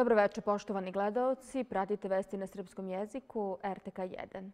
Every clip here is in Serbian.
Dobroveče, poštovani gledalci. Pratite vesti na srpskom jeziku RTK 1.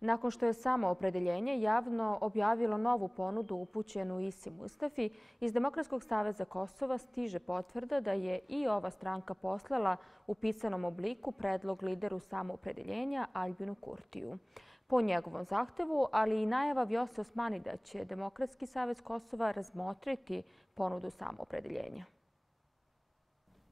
Nakon što je samo opredeljenje javno objavilo novu ponudu upućenu Isi Mustafi, iz Demokratskog saveza Kosova stiže potvrda da je i ova stranka poslala u pisanom obliku predlog lideru samoopredeljenja Albinu Kurtiju. Po njegovom zahtevu, ali i najava Vjose Osmani da će Demokratski savez Kosova razmotriti ponudu samoopredeljenja.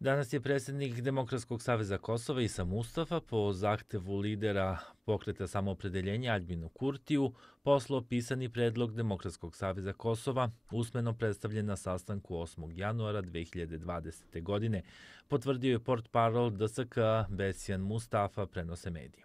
Danas je predsjednik Demokratskog saveza Kosova Isa Mustafa po zahtevu lidera pokreta samoopredeljenja Albinu Kurtiju poslao pisani predlog Demokratskog saveza Kosova usmeno predstavljen na sastanku 8. januara 2020. godine, potvrdio je port parol DSK Besijan Mustafa prenose medije.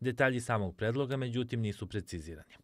Detalji samog predloga, međutim, nisu precizirani.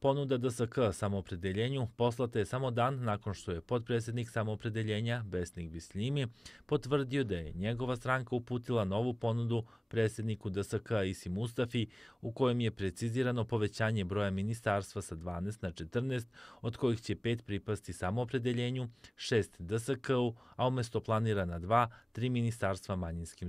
Ponuda DSK samopredeljenju poslata je samo dan nakon što je podpredsednik samopredeljenja Besnik Bislimi potvrdio da je njegova stranka uputila novu ponudu predsedniku DSK Isi Mustafi u kojem je precizirano povećanje broja ministarstva sa 12 na 14, od kojih će pet pripasti samopredeljenju, šest DSK-u, a umesto planirana dva, tri ministarstva manjinskim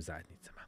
zajednicama.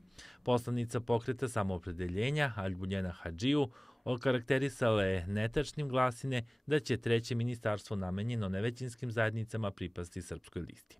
Poslanica pokreta samoopredeljenja Albuljena Hadžiju okarakterisala je netačnim glasine da će treće ministarstvo namenjeno nevećinskim zajednicama pripasti srpskoj listi.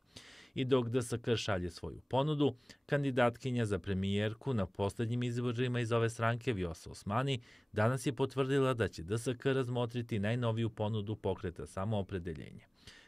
I dok DSK šalje svoju ponudu, kandidatkinja za premijerku na poslednjim izborima iz ove stranke Vjosa Osmani danas je potvrdila da će DSK razmotriti najnoviju ponudu pokreta samoopredeljenje.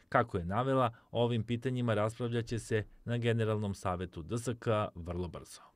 Kako je navela, ovim pitanjima raspravljaće se na Generalnom savetu DSK vrlo brzo.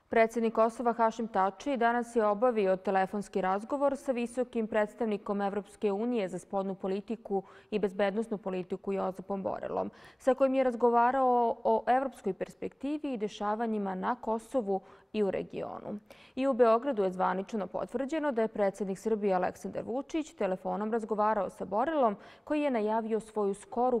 Predsednik Kosova Hašim Tači danas je obavio telefonski razgovor sa visokim predstavnikom Evropske unije za spodnu politiku i bezbednostnu politiku Jozepom Borelom, sa kojim je razgovarao o evropskoj perspektivi i dešavanjima na Kosovu i u regionu. I u Beogradu je zvanično potvrđeno da je predsednik Srbije Aleksandar Vučić telefonom razgovarao sa Borelom koji je najavio svoju skoru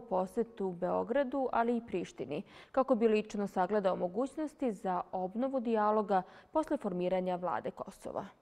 posetu u Beogradu, ali i Prištini, kako bi lično sagledao mogućnosti za obnovu dijaloga posle formiranja vlade Kosova.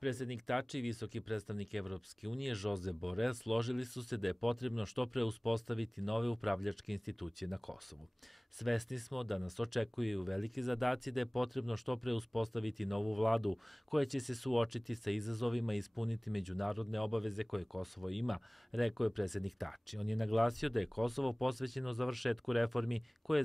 Predsednik Tači i visoki predstavnik Evropske unije Jose Borel složili su se da je potrebno što pre uspostaviti nove upravljačke institucije na Kosovu. Svesni smo da nas očekuju veliki zadaci da je potrebno što pre uspostaviti novu vladu koja će se suočiti sa izazovima i ispuniti međunarodne obaveze koje Kosovo ima, rekao je predsednik Tači. On je naglasio da je Kosovo posvećeno završetku reformi koje je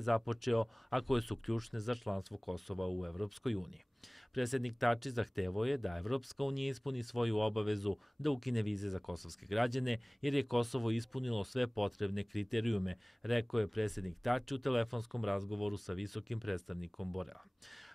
započeo, a koje su ključne za članstvo Kosova u Evropskoj uniji. Predsednik Tači zahtevo je da Evropska unija ispuni svoju obavezu da ukine vize za kosovske građane, jer je Kosovo ispunilo sve potrebne kriterijume, rekao je predsednik Tači u telefonskom razgovoru sa visokim predstavnikom Borela.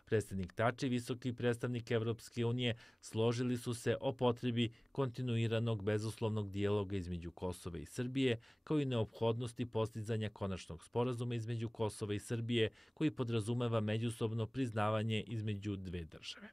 Predsednik Tači i visoki predstavnik Evropske unije složili su se o potrebi kontinuiranog bezuslovnog dijaloga između Kosova i Srbije, kao i neophodnosti postizanja konačnog sporazuma između Kosova i Srbije, koji podrazumeva međusobno priznavanje između dve države.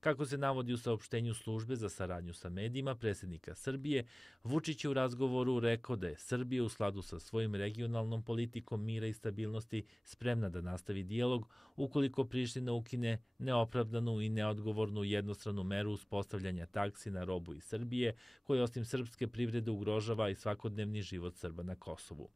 Kako se navodi u saopštenju službe za saradnju sa medijima predsednika Srbije, Vučić je u razgovoru rekao da je Srbija u sladu sa svojim regionalnom politikom mira i stabilnosti spremna da nastavi dijalog ukoliko Priština ukine neopravdanu i neodgovornu jednostranu meru uspostavljanja taksi na robu iz Srbije, koja osim srpske privrede ugrožava i svakodnevni život Srba na Kosovu.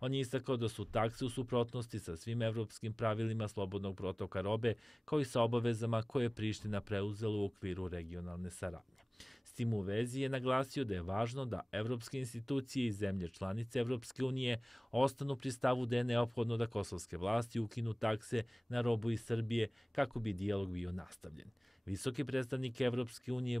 On je istakao da su takse u suprotnosti sa svim evropskim pravilima slobodnog protoka robe, kao i sa obavezama koje je Priština preuzela u okviru regionalne saradnje. S tim u vezi je naglasio da je važno da evropske institucije i zemlje članice Evropske unije ostanu pri stavu da je neophodno da kosovske vlasti ukinu takse na robu iz Srbije kako bi dijalog bio nastavljen. Visoki predstavnik Evropske unije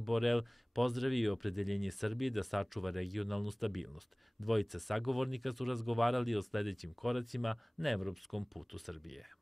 Borel pozdravio je opredeljenje Srbije da sačuva regionalnu stabilnost. Dvojica sagovornika su razgovarali o sledećim koracima na evropskom putu Srbije.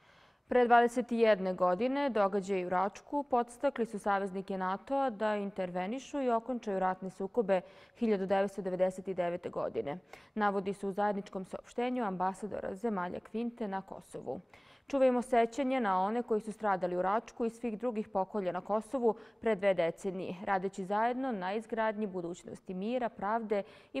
Pre 21 godine događaje u Račku podstakli su saveznike NATO-a da intervenišu i okončaju ratne sukobe 1999. godine. Navodi se u zajedničkom saopštenju ambasadora zemalja Kvinte na Kosovu. Čuvajmo sećanje na one koji su stradali u Račku i svih drugih pokolja na Kosovu pre dve decenije, radeći zajedno na izgradnji budućnosti mira, pravde i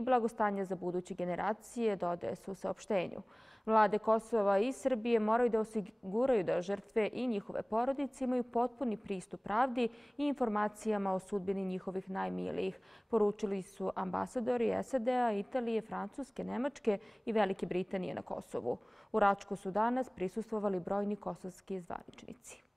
blagostanja za buduće generacije, dodaje se u saopštenju. Vlade Kosova i Srbije moraju da osiguraju da žrtve i njihove porodice imaju potpuni pristup pravdi i informacijama o sudbini njihovih najmilijih, poručili su ambasadori SAD-a, Italije, Francuske, Nemačke i Velike Britanije na Kosovu. U Račku su danas prisustvovali brojni kosovski zvaničnici.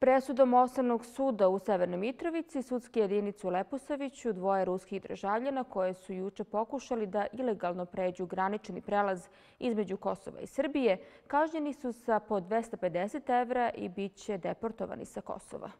Presudom Osnovnog suda u Severnoj Mitrovici, sudski jedinicu u Leposaviću, dvoje ruskih državljana koje su juče pokušali da ilegalno pređu granični prelaz između Kosova i Srbije, kažnjeni su sa po 250 evra i bit će deportovani sa Kosova.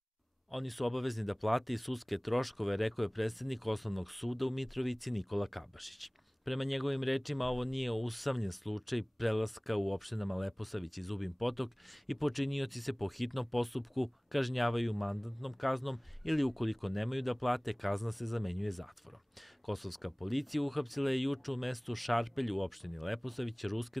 Oni su obavezni da plate i sudske troškove, rekao je predsjednik Osnovnog suda u Mitrovici Nikola Kabašić. Prema njegovim rečima, ovo nije usamljen slučaj prelaska u opštinama Leposavić i Zubin potok i počinioci se po hitnom postupku kažnjavaju mandatnom kaznom ili ukoliko nemaju da plate, kazna se zamenjuje zatvorom. Kosovska policija uhapsila je juče u mestu Šarpelj u opštini Leposavić ruske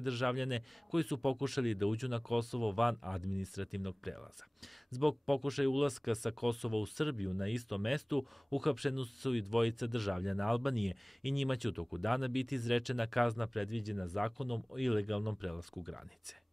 državljane koji su pokušali da uđu na Kosovo van administrativnog prelaza. Zbog pokušaja ulaska sa Kosova u Srbiju na istom mestu uhapšenu su i dvojica državljana Albanije i njima će u toku dana biti izrečena kazna predviđena zakonom o ilegalnom prelasku granice.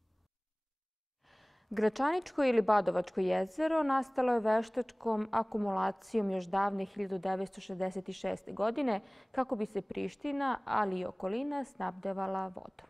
Gračaničko ili Badovačko jezero nastalo je veštačkom akumulacijom još davne 1966. godine kako bi se Priština, ali i okolina snabdevala vodom.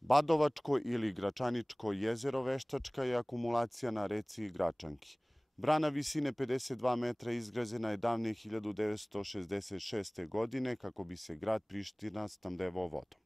Badovačko ili Gračaničko jezero veštačka je akumulacija na reci Gračanki. Brana visine 52 metra izgrađena je davne 1966. godine kako bi se grad Priština snabdevao vodom.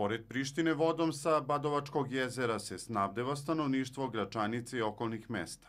Pored Prištine vodom sa Badovačkog jezera se snabdeva stanovništvo Gračanice i okolnih mesta.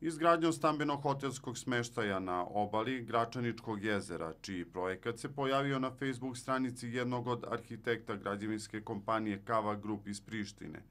Izgradnjom stambeno-hotelskog smeštaja na obali Gračaničkog jezera, čiji projekat se pojavio na Facebook stranici jednog od arhitekta građevinske kompanije Kava Group iz Prištine,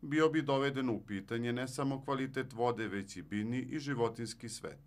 bio bi doveden u pitanje ne samo kvalitet vode, već i biljni i životinski svet.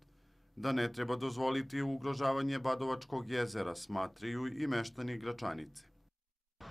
Da ne treba dozvoliti ugrožavanje Badovačkog jezera, smatriju i meštani Gračanice.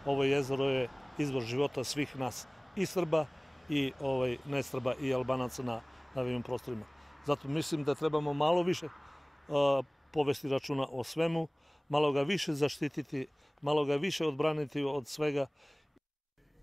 Ovo jezero je izvor života svih nas, i Srba, i ovaj, nesrba, i Albanaca na, ovim prostorima. Zato mislim da trebamo malo više uh, povesti računa o svemu, malo ga više zaštititi, malo ga više odbraniti od svega.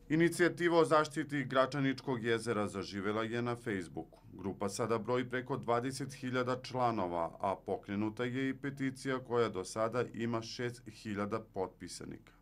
Inicijativa o zaštiti Gračaničkog jezera zaživela je na Facebooku. Grupa sada broji preko 20.000 članova, a pokrenuta je i peticija koja do sada ima 6.000 potpisanika.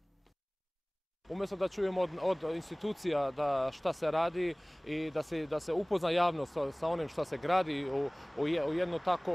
Umesto da čujemo od, od institucija da šta se radi i da se, da se upozna javnost sa, onim šta se gradi u, u jedno tako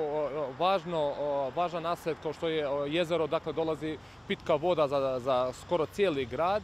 važno, važan aset kao što je jezero, dakle dolazi pitka voda za, za skoro cijeli grad,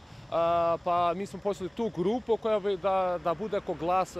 pa mi smo poslali tu grupu koja bi da, da bude ko glas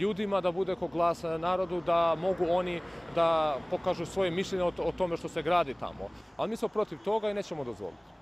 ljudima, da bude ko glas narodu, da mogu oni da pokažu svoje mišljenje o, o tome što se gradi tamo. Ali mi smo protiv toga i nećemo dozvoliti.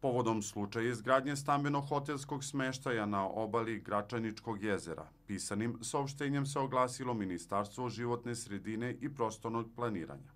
Povodom slučaja izgradnje stambeno-hotelskog smeštaja na obali Gračaničkog jezera, pisanim saopštenjem se oglasilo Ministarstvo životne sredine i prostornog planiranja.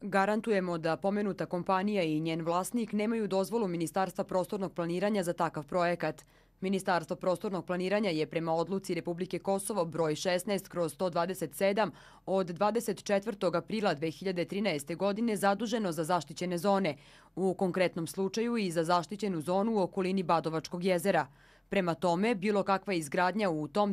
Garantujemo da pomenuta kompanija i njen vlasnik nemaju dozvolu Ministarstva prostornog planiranja za takav projekat – Ministarstvo prostornog planiranja je prema odluci Republike Kosovo broj 16 kroz 127 od 24. aprila 2013. godine zaduženo za zaštićene zone, u konkretnom slučaju i za zaštićenu zonu u okolini Badovačkog jezera. Prema tome, bilo kakva izgradnja u tom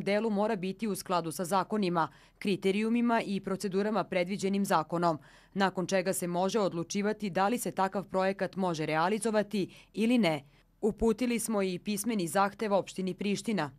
delu mora biti u skladu sa zakonima, kriterijumima i procedurama predviđenim zakonom, nakon čega se može odlučivati da li se takav projekat može realizovati ili ne. Uputili smo i pismeni zahtev opštini Priština.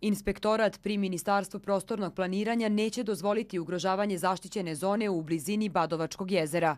Inspektorat pri Ministarstvu prostornog planiranja neće dozvoliti ugrožavanje zaštićene zone u blizini Badovačkog jezera.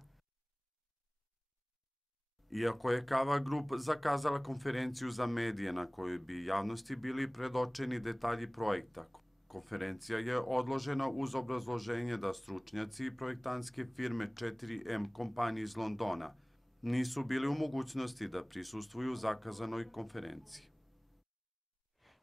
Iako je Kava Grup zakazala konferenciju za medije na kojoj bi javnosti bili predočeni detalji projekta, konferencija je odložena uz obrazloženje da stručnjaci i projektantske firme 4M kompanije iz Londona – nisu bili u mogućnosti da prisustvuju zakazanoj konferenciji.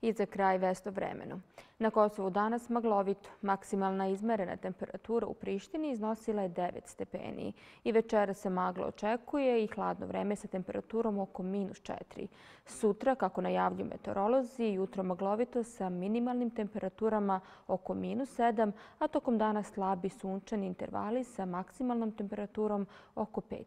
I za kraj vesto vremenu. Na Kosovu danas maglovito. Maksimalna izmerena temperatura u Prištini iznosila je 9 stepeni. I večera se maglo očekuje i hladno vreme sa temperaturom oko minus 4. Sutra, kako najavlju meteorolozi, jutro maglovito sa minimalnim temperaturama oko minus 7, a tokom dana slabi sunčani intervali sa maksimalnom temperaturom oko 5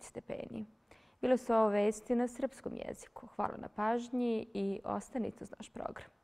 stepeni. Bile su ovo vesti na srpskom jeziku. Hvala na pažnji i ostanite uz naš program.